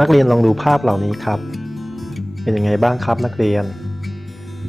นักเรียนลองดูภาพเหล่านี้ครับ เป็นยังไงบ้างครับนักเรียน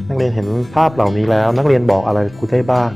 นักเรียนเห็นภาพเหล่านี้แล้ว นักเรียนบอกอะไรครูได้บ้าง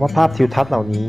ว่าภาพทิวทัศน์เหล่านี้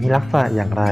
มีลักษณะอย่างไร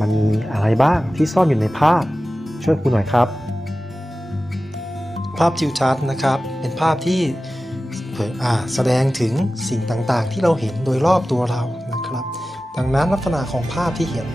มันมีอะไรบ้างที่ซ่อนอยู่ในภาพ ช่วยครูหน่อยครับ ภาพทิวทัศน์นะครับ เป็นภาพที่เผยอ่าแสดงถึงสิ่งต่างๆ ที่เราเห็นโดยรอบตัวเรานะครับ ดังนั้นลักษณะของภาพที่เห็น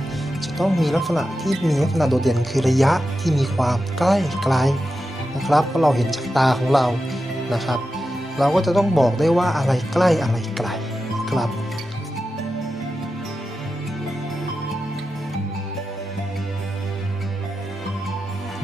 ต้องมีลักษณะที่มีลักษณะโดดเด่นคือระยะที่มีความใกล้ไกลนะครับเพราะเราเห็นจากตาของเรานะครับ เราก็จะต้องบอกได้ว่าอะไรใกล้อะไรไกลนะครับ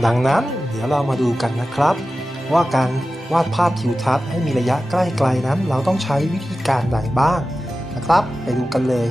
ดังนั้นเดี๋ยวเรามาดูกันนะครับ ว่าการวาดภาพทิวทัศน์ให้มีระยะใกล้ไกลนั้น เราต้องใช้วิธีการใดบ้างนะครับ ไปดูกันเลย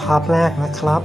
ภาพแรกนะครับ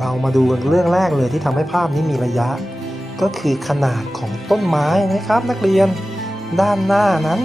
เรามาดูกันเรื่องแรกเลยที่ทำให้ภาพนี้มีระยะ ก็คือขนาดของต้นไม้นะครับ นักเรียนด้านหน้านั้น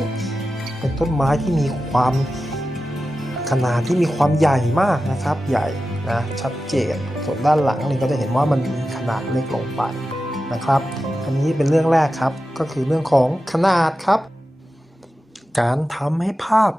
เป็นต้นไม้ที่มีความขนาดที่มีความใหญ่มากนะครับ ใหญ่นะชัดเจนส่วนด้านหลังนี่ก็จะเห็นว่ามันมีขนาดเล็กลงไปนะครับ อันนี้เป็นเรื่องแรกครับก็คือเรื่องของขนาดครับ การทำให้ภาพ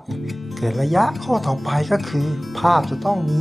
เกิดระยะข้อต่อไปก็คือ ภาพจะต้องมี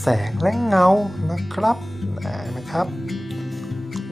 แสงและเงานะครับนะครับ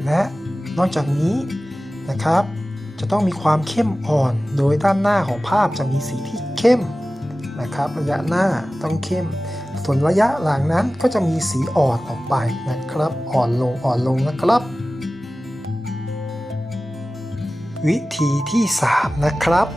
และนอกจากนี้นะครับ จะต้องมีความเข้มอ่อน โดยด้านหน้าของภาพจะมีสีที่เข้มนะครับ ระยะหน้าต้องเข้ม ส่วนระยะหลังนั้นก็จะมีสีอ่อนออกไปนะครับ อ่อนลงอ่อนลงนะครับวิธีที่ 3 นะครับ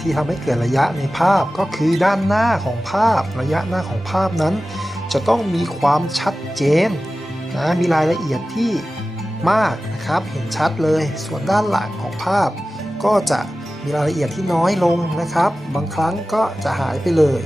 ที่ทำให้เกิดระยะในภาพก็คือด้านหน้าของภาพ ระยะหน้าของภาพนั้น จะต้องมีความชัดเจนนะมีรายละเอียดที่มากนะครับเห็นชัดเลย ส่วนด้านหลังของภาพ ก็จะมีรายละเอียดที่น้อยลงนะครับ บางครั้งก็จะหายไปเลย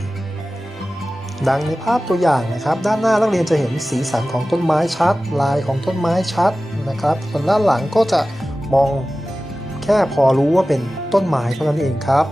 ดังในภาพตัวอย่างนะครับ ด้านหน้านักเรียนจะเห็นสีสันของต้นไม้ชัด ลายของต้นไม้ชัดนะครับ ส่วนด้านหลังก็จะมองแค่พอรู้ว่าเป็นต้นไม้เท่านั้นเองครับ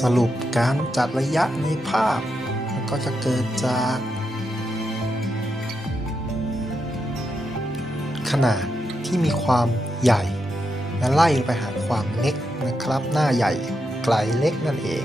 สรุปการจัดระยะในภาพ มันก็จะเกิดจาก ขนาดที่มีความใหญ่ และไล่ไปหาความเล็กนะครับ หน้าใหญ่ไกลเล็กนั่นเอง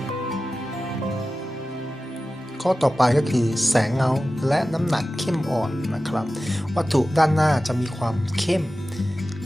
ข้อต่อไปก็คือแสงเงาและน้ำหนักเข้มอ่อนนะครับ วัตถุด้านหน้าจะมีความเข้ม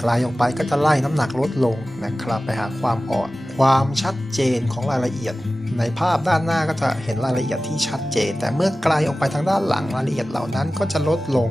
ลออกไปก็จะไล่น้ำหนักลดลงนะครับไปหาความอ่อน ความชัดเจนของรายละเอียด ในภาพด้านหน้าก็จะเห็นรายละเอียดที่ชัดเจน แต่เมื่อไกลออกไปทางด้านหลังรายละเอียดเหล่านั้นก็จะลดลง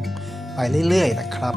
ไปเรื่อยๆ นะครับ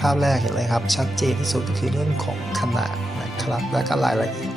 ภาพแรกเห็นเลยครับชัดเจนที่สุดก็คือเรื่องของขนาดนะครับ และก็รายละเอียด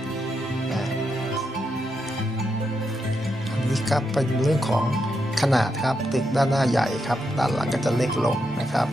ครับเป็นเรื่องของขนาดครับตึกด้านหน้าใหญ่ครับ ด้านหลังก็จะเล็กลงนะครับ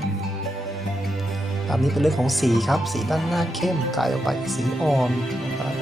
อันนี้เป็นเรื่องของสีครับ สีด้านหน้าเข้มกลายออกไปสีอ่อนนะครับ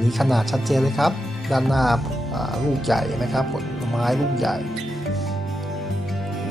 นี้ขนาดชัดเจนเลยครับ ด้านหน้าอ่าลูกใหญ่นะครับผลไม้ลูกใหญ่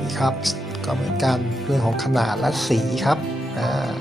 นี่ครับก็เหมือนกันเรื่องของขนาดและสีครับอ่า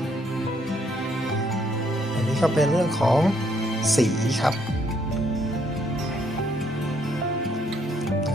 อันนี้ก็เป็นเรื่องของสีครับ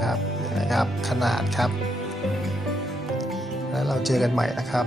นะครับนะครับ ขนาดครับ แล้วเราเจอกันใหม่นะครับ